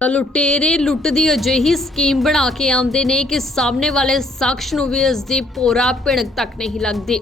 ਲੁਟੇਰੇ ਲੁੱਟ ਦੀ ਅਜਿਹੀ ਸਕੀਮ ਬਣਾ ਕੇ ਆਉਂਦੇ ਨੇ ਕਿ ਸਾਹਮਣੇ ਵਾਲੇ ਸ਼ਖਸ ਨੂੰ ਵੀ ਇਸ ਦੀ ਪੂਰਾ ਭਿਣਕ ਤੱਕ ਨਹੀਂ ਲੱਗਦੀ।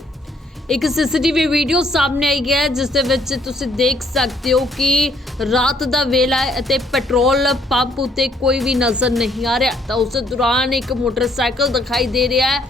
ਇੱਕ ਸੀਸੀਟੀਵੀ ਵੀਡੀਓ ਸਾਹਮਣੇ ਆਈ ਹੈ, ਜਿਸ ਦੇ ਵਿੱਚ ਤੁਸੀਂ ਦੇਖ ਸਕਦੇ ਹੋ ਕਿ ਰਾਤ ਦਾ ਵੇਲਾ ਹੈ ਅਤੇ ਪੈਟਰੋਲ ਪੰਪ ਉੱਤੇ ਕੋਈ ਵੀ ਨਜ਼ਰ ਨਹੀਂ ਆ ਰਿਹਾ। ਤਾਂ ਉਸ ਦੌਰਾਨ ਇੱਕ ਮੋਟਰਸਾਈਕਲ ਦਿਖਾਈ ਦੇ ਰਿਹਾ ਹੈ,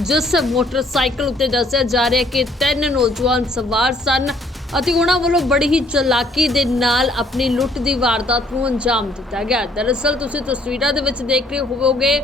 ਜਿਸ ਮੋਟਰਸਾਈਕਲ ਉੱਤੇ ਦੱਸਿਆ ਜਾ ਰਿਹਾ ਕਿ ਤਿੰਨ ਨੌਜਵਾਨ ਸਵਾਰ ਸਨ। ਅਤੇ ਉਹਨਾਂ ਵੱਲੋਂ ਬੜੀ ਹੀ ਚਲਾਕੀ ਦੇ ਨਾਲ ਆਪਣੀ ਲੁੱਟ ਦੀ ਵਾਰਦਾਤ ਨੂੰ ਅੰਜਾਮ ਦਿੱਤਾ ਗਿਆ। ਦਰਅਸਲ, ਤੁਸੀਂ ਤਸਵੀਰਾਂ ਦੇ ਵਿੱਚ ਦੇਖ ਰਹੇ ਹੋਵੋਗੇ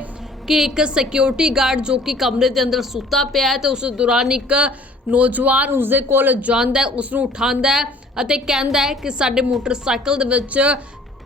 ਕਿ ਇੱਕ ਸਿਕਿਉਰਿਟੀ ਗਾਰਡ ਜੋ ਕਿ ਕਮਰੇ ਦੇ ਅੰਦਰ ਸੁੱਤਾ ਪਿਆ ਹੈ ਤੇ ਉਸ ਦੌਰਾਨ ਇੱਕ ਨੌਜਵਾਨ ਉਸਦੇ ਕੋਲ ਜਾਂਦਾ ਹੈ ਉਸ ਨੂੰ ਉਠਾਉਂਦਾ ਅਤੇ ਕਹਿੰਦਾ ਹੈ ਕਿ ਸਾਡੇ ਮੋਟਰਸਾਈਕਲ ਦੇ ਵਿੱਚ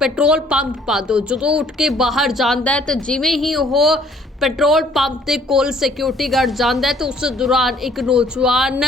ਪੈਟਰੋਲ ਪੰਪ ਪਾ ਦਿਓ। ਜਦੋਂ ਉੱਠ ਕੇ ਬਾਹਰ ਜਾਂਦਾ ਹੈ ਤਾਂ ਜਿਵੇਂ ਹੀ ਉਹ ਪੈਟਰੋਲ ਪੰਪ ਦੇ ਕੋਲ ਸਿਕਿਉਰਿਟੀ ਗਾਰਡ ਜਾਂਦਾ ਹੈ ਤਾਂ ਉਸ ਦੌਰਾਨ ਇੱਕ ਨੌਜਵਾਨ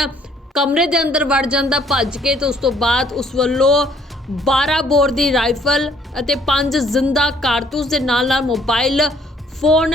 ਕਮਰੇ ਦੇ ਅੰਦਰ ਵੜ ਜਾਂਦਾ, ਭੱਜ ਕੇ ਤੇ ਉਸ ਤੋਂ ਬਾਅਦ ਉਸ ਵੱਲੋਂ 12 ਬੋਰ ਦੀ ਰਾਈਫਲ ਅਤੇ 5 ਜ਼ਿੰਦਾ ਕਾਰਤੂਸ ਦੇ ਨਾਲ ਨਾਲ ਮੋਬਾਈਲ ਫੋਨ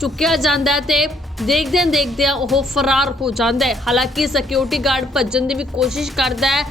ਚੁੱਕਿਆ ਜਾਂਦਾ ਹੈ ਤੇ ਦੇਖਦਿਆਂ ਦੇਖਦਿਆਂ ਉਹ ਫਰਾਰ ਹੋ ਜਾਂਦਾ ਹੈ। ਹਾਲਾਂਕਿ ਸਿਕਿਉਰਿਟੀ ਗਾਰਡ ਭੱਜਣ ਦੀ ਵੀ ਕੋਸ਼ਿਸ਼ ਕਰਦਾ ਹੈ,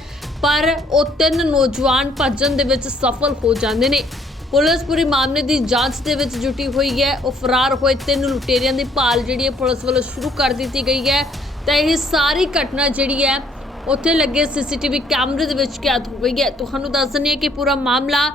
ਪਰ ਉਹ ਤਿੰਨ ਨੌਜਵਾਨ ਭੱਜਣ ਦੇ ਵਿੱਚ ਸਫਲ ਹੋ ਜਾਂਦੇ ਨੇ। ਪੁਲਿਸ ਪੂਰੇ ਮਾਮਲੇ ਦੀ ਜਾਂਚ ਦੇ ਵਿੱਚ ਜੁਟੀ ਹੋਈ ਹੈ। ਉਹ ਫਰਾਰ ਹੋਏ ਤਿੰਨ ਲੁਟੇਰਿਆਂ ਦੀ ਭਾਲ ਜਿਹੜੀ ਹੈ ਪੁਲਿਸ ਵੱਲੋਂ ਸ਼ੁਰੂ ਕਰ ਦਿੱਤੀ ਗਈ ਹੈ। ਤਾਂ ਇਹ ਸਾਰੀ ਘਟਨਾ ਜਿਹੜੀ ਹੈ, ਉੱਥੇ ਲੱਗੇ ਸੀਸੀਟੀਵੀ ਕੈਮਰੇ ਦੇ ਵਿੱਚ ਕੈਦ ਹੋ ਗਈ ਹੈ। ਤੁਹਾਨੂੰ ਦੱਸ ਦਿੰਦੇ ਹਾਂ ਕਿ ਪੂਰਾ ਮਾਮਲਾ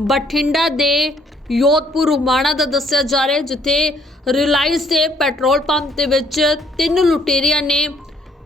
ਬਠਿੰਡਾ ਦੇ ਯੋਧਪੁਰ ਰੁਮਾਣਾ ਦਾ ਦੱਸਿਆ ਜਾ ਰਿਹਾ ਜਿੱਥੇ ਰਿਲਾਇੰਸ ਦੇ ਪੈਟਰੋਲ ਪੰਪ ਦੇ ਵਿੱਚ ਤਿੰਨ ਲੁਟੇਰਿਆਂ ਨੇ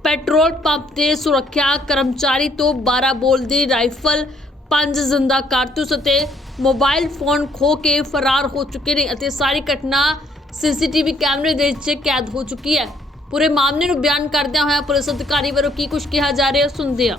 ਪੈਟਰੋਲ ਪੰਪ ਦੇ ਸੁਰੱਖਿਆ ਕਰਮਚਾਰੀ ਤੋਂ 12 ਬੋਲ ਦੀ ਰਾਈਫਲ, ਪੰਜ ਜ਼ਿੰਦਾ ਕਾਰਤੂਸ ਅਤੇ ਮੋਬਾਈਲ ਫੋਨ ਖੋ ਕੇ ਫਰਾਰ ਹੋ ਚੁੱਕੇ ਨੇ ਅਤੇ ਸਾਰੀ ਘਟਨਾ ਸੀਸੀਟੀਵੀ ਕੈਮਰੇ ਦੇ ਵਿੱਚ ਕੈਦ ਹੋ ਚੁੱਕੀ ਹੈ। ਪੂਰੇ ਮਾਮਲੇ ਨੂੰ ਬਿਆਨ ਕਰਦਿਆਂ ਹੋਇਆ ਪੁਲਿਸ ਅਧਿਕਾਰੀ ਵੱਲੋਂ ਕੀ ਕੁਝ ਕਿਹਾ ਜਾ ਰਿਹਾ ਸੁਣਦੇ ਹਾਂ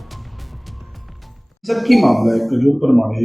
ਸਰ ਕੀ ਮਾਮਲਾ ਹੈ? ਕਜੂ ਪਰਮਾਣੇ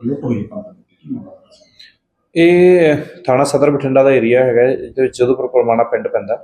ਲੁੱਟ ਹੋਈ ਕੀ ਮਾਮਲਾ ਹੈ? ਇਹ ਥਾਣਾ ਸਦਰ ਬਠਿੰਡਾ ਦਾ ਏਰੀਆ ਹੈਗਾ ਹੈ, ਇਹਦੇ ਵਿੱਚ ਜਦੋਂਪੁਰ ਪਰਮਾਣਾ ਪਿੰਡ ਪੈਂਦਾ।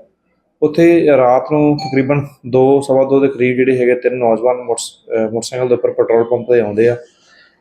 ਉੱਥੇ ਰਾਤ ਨੂੰ ਤਕਰੀਬਨ 2 ਸਵਾ ਦੋ ਦੇ ਕਰੀਬ ਜਿਹੜੇ ਹੈਗੇ ਤਿੰਨ ਨੌਜਵਾਨ ਮੋਟਰਸਾਈਕਲ ਦੇ ਉੱਪਰ ਪੈਟਰੋਲ ਪੰਪ ਤੇ ਆਉਂਦੇ ਆ।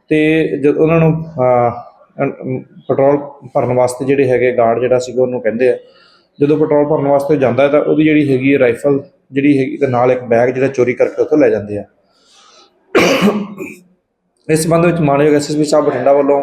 ਤੇ ਜਦ ਉਹਨਾਂ ਨੂੰ ਪੈਟਰੋਲ ਭਰਨ ਵਾਸਤੇ ਜਿਹੜੇ ਹੈਗੇ ਗਾਰਡ ਜਿਹੜਾ ਸੀਗਾ ਉਹਨੂੰ ਕਹਿੰਦੇ ਆ ਜਦੋਂ ਪੈਟਰੋਲ ਭਰਨ ਵਾਸਤੇ ਜਾਂਦਾ ਹੈ ਤਾਂ ਉਹਦੀ ਜਿਹੜੀ ਹੈਗੀ ਹੈ ਰਾਈਫਲ, ਜਿਹੜੀ ਹੈਗੀ ਤੇ ਨਾਲ ਇੱਕ ਬੈਗ ਜਿਹੜਾ ਚੋਰੀ ਕਰਕੇ ਉੱਥੋਂ ਲੈ ਜਾਂਦੇ ਆ। ਇਸ ਸੰਬੰਧ ਵਿੱਚ ਮਾਨਯੋਗ ਐਸਐਸਪੀ ਸਾਹਿਬ ਬਠਿੰਡਾ ਵੱਲੋਂ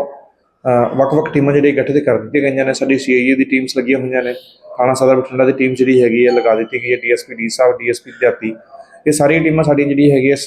ਵੱਖ-ਵੱਖ ਟੀਮਾਂ ਜਿਹੜੀਆਂ ਗਠਿਤ ਕਰ ਦਿੱਤੀਆਂ ਗਈਆਂ ਨੇ। ਸਾਡੀ ਸੀਆਈਏ ਦੀ ਟੀਮਸ ਲੱਗੀਆਂ ਹੋਈਆਂ ਨੇ। ਥਾਣਾ ਸਦਰ ਬਠਿੰਡਾ ਦੀ ਟੀਮ ਜਿਹੜੀ ਹੈਗੀ ਹੈ, ਲਗਾ ਦਿੱਤੀ ਗਈ ਹੈ। ਡੀਐਸਪੀ ਡੀ ਸਾਹਿਬ ਡੀਐਸਪੀ ਦਿਹਾਤੀ ਇਹ ਸਾਰੀਆਂ ਟੀਮਾਂ ਸਾਡੀਆਂ ਜਿਹੜੀ ਹੈਗੀ ਇਸ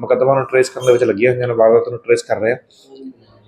ਮੁਕੱਦਮਾ ਨੂੰ ਟਰੇਸ ਕਰਨ ਦੇ ਵਿੱਚ ਲੱਗੀਆਂ ਹੋਈਆਂ ਨੇ। ਵਾਰਦਾਤ ਨੂੰ ਟਰੇਸ ਕਰ ਰਹੇ ਆ।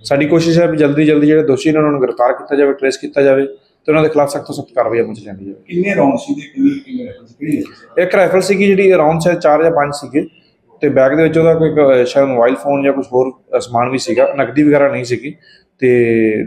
ਸਾਡੀ ਕੋਸ਼ਿਸ਼ ਹੈ ਵੀ ਜਲਦੀ ਜਲਦੀ ਜਿਹੜੇ ਦੋਸ਼ੀ ਨੇ, ਉਹਨਾਂ ਨੂੰ ਗ੍ਰਿਫਤਾਰ ਕੀਤਾ ਜਾਵੇ ਟਰੇਸ ਕੀਤਾ ਜਾਵੇ। ਤੇ ਉਹਨਾਂ ਦੇ ਖਿਲਾਫ ਸਖਤ ਤੋਂ ਸਖਤ ਕਾਰਵਾਈ ਅਮਲ ਚ ਜਾਵੇ। ਕਿੰਨੇ ਰੌਂਡ ਸੀ ਤੇ ਕਿੰਨੀ ਕਿੰਨੇ ਰੈਫਰੈਂਸ ਕਿਹੜੀ ਹੈ ਇੱਕ ਰਾਈਫਲ ਸੀਗੀ ਜਿਹੜੀ ਅਰਾਊਂਡ ਸ਼ਾਇਦ 4 ਜਾਂ 5 ਸੀਗੇ। ਤੇ ਬੈਗ ਦੇ ਵਿੱਚ ਉਹਦਾ ਕੋਈ ਸ਼ਾਇਦ ਮੋਬਾਈਲ ਫੋਨ ਜਾਂ ਕੁਝ ਹੋਰ ਸਮਾਨ ਵੀ ਸੀਗਾ। ਨਕਦੀ ਵਗੈਰਾ ਨਹੀਂ ਸੀਗੀ। ਤੇ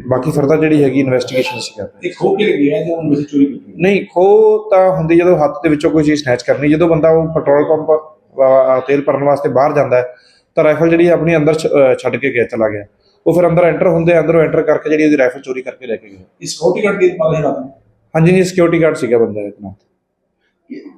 ਬਾਕੀ ਫਰਦਰ ਜਿਹੜੀ ਹੈਗੀ ਇਨਵੈਸਟੀਗੇਸ਼ਨ ਸੀਗਾ ਇਹ ਖੋ ਕੇ ਗਿਆ ਜਾਂ ਉਹਨੂੰ ਵੈਸੇ ਚੋਰੀ ਕੀਤੀ ਨਹੀਂ ਖੋ ਤਾਂ ਹੁੰਦੀ ਜਦੋਂ ਹੱਥ ਦੇ ਵਿੱਚੋਂ ਕੋਈ ਚੀਜ਼ ਸਨੈਚ ਕਰਨੀ। ਜਦੋਂ ਬੰਦਾ ਉਹ ਪੈਟਰੋਲ ਪੰਪ ਤੇਲ ਭਰਨ ਵਾਸਤੇ ਬਾਹਰ ਜਾਂਦਾ ਹੈ ਤਾਂ ਰਾਈਫਲ ਜਿਹੜੀ ਆਪਣੀ ਅੰਦਰ ਛੱਡ ਕੇ ਗਿਆ ਚਲਾ ਗਿਆ। ਉਹ ਫਿਰ ਅੰਦਰ ਐਂਟਰ ਹੁੰਦੇ ਆ, ਅੰਦਰੋਂ ਐਂਟਰ ਕਰਕੇ ਜਿਹੜੀ ਉਹਦੀ ਰਾਈਫਲ ਚੋਰੀ ਕਰਕੇ ਲੈ ਕੇ ਗਿਆ ਇਸ ਕੋਟੀ ਕੱਟ ਦੀ ਪਾਲੇ ਰਾਤ ਨੂੰ ਹਾਂਜੀ ਜੀ ਸਿਕਿਉਰਿਟੀ ਗਾਰਡ ਸੀਗਾ ਬੰਦਾ ਇੱਕ ਨਾਲ।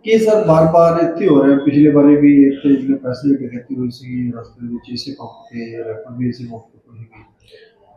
ਕਿ ਸਰ ਬਾਰ-ਬਾਰ ਇੱਥੇ ਹੋ ਰਿਹਾ ਪਿਛਲੇ ਬਾਰੇ ਵੀ ਇੱਥੇ ਜਿਹੜੇ ਪੈਸੇ ਦੀ ਡਕੈਤੀ ਹੋਈ ਸੀ ਰਸਤੇ ਵਿੱਚ ਇਸੇ ਪੰਪ ਤੇ ਰੈਫਰ ਵੀ ਇਸੇ ਮੌਕੇ ਤੇ ਹੋਈ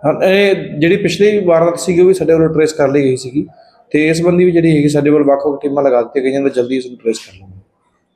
ਹਾਂ, ਇਹ ਜਿਹੜੀ ਪਿਛਲੀ ਵਾਰਦਾਤ ਸੀਗੀ ਉਹ ਵੀ ਸਾਡੇ ਵੱਲੋਂ ਟਰੇਸ ਕਰ ਲਈ ਗਈ ਸੀਗੀ। ਤੇ ਇਸ ਸੰਬੰਧੀ ਵੀ ਜਿਹੜੀ ਹੈਗੀ ਸਾਡੇ ਵੱਲ ਵੱਖ-ਵੱਖ ਟੀਮਾਂ ਲਗਾ ਦਿੱਤੀਆਂ ਗਈਆਂ ਤੇ ਜਲਦੀ ਇਸ ਨੂੰ ਟਰੇਸ ਕਰ ਲਾਂਗੇ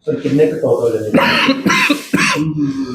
ਸਰ ਕਿੰਨੇ ਕੁ ਟੋਟਲ ਹੈ?